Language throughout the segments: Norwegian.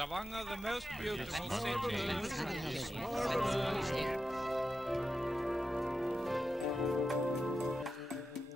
Stavanger, the most beautiful city.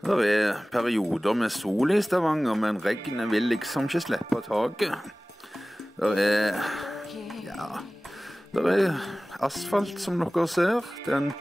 Det er perioder med sol i Stavanger, men regnet vil liksom ikke slippe taket. Det er ja Det er asfalt, som dere ser. Den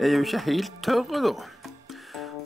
er jo ikke helt tørr, da.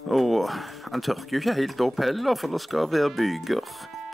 Og han tørker jo ikke helt opp heller, for det skal være byger.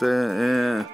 Det er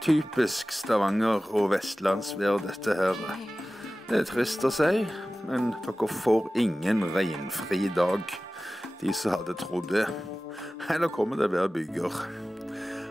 typisk Stavanger og vestlandsvær, dette her. Det er trist å si, men dere får ingen regnfri dag. De som hadde trodd det. Eller kommer det å være byger?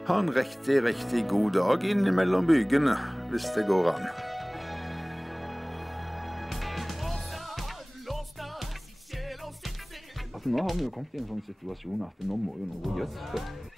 Ha en riktig, riktig god dag innimellom bygene, hvis det går an. Altså, nå har vi jo kommet i en sånn situasjon at nå må jo noe gjøres.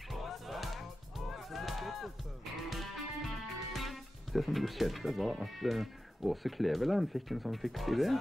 Det som skjedde, var at eh, Åse Kleveland fikk en sånn fiks idé.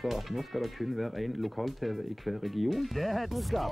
Så at nå skal det kun være én lokal-TV i hver region. Det er hedenskap.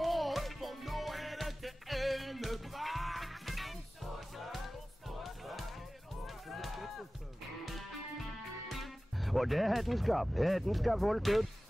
Og det er hedenskap. Hedenskap holdt ut.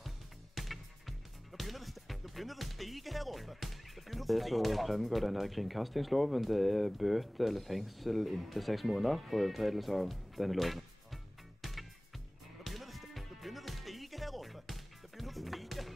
Det som fremgår denne kringkastingsloven, det er bøter eller fengsel inntil seks måneder for overtredelse av denne loven.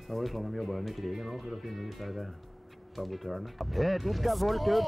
Da var det sånn de jobba under krigen òg, for å finne disse her sabotørene. Nå skal folk ut.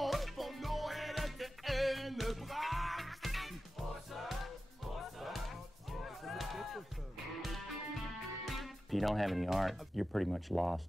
If you don't have any art, you're pretty much lost.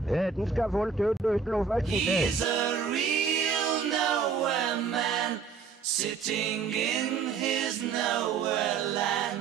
Hedenskap folk ut uten lovverket. He's a real nowhere man, sitting in his nowhere land,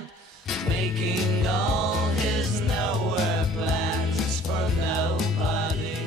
making all his nowhere plans for nobody.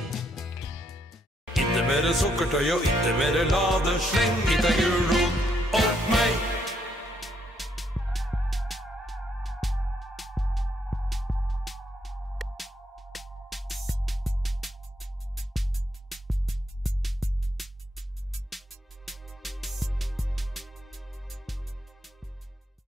Ikke mere sukkertøy og ikke mere ladesleng. Ikke gulrot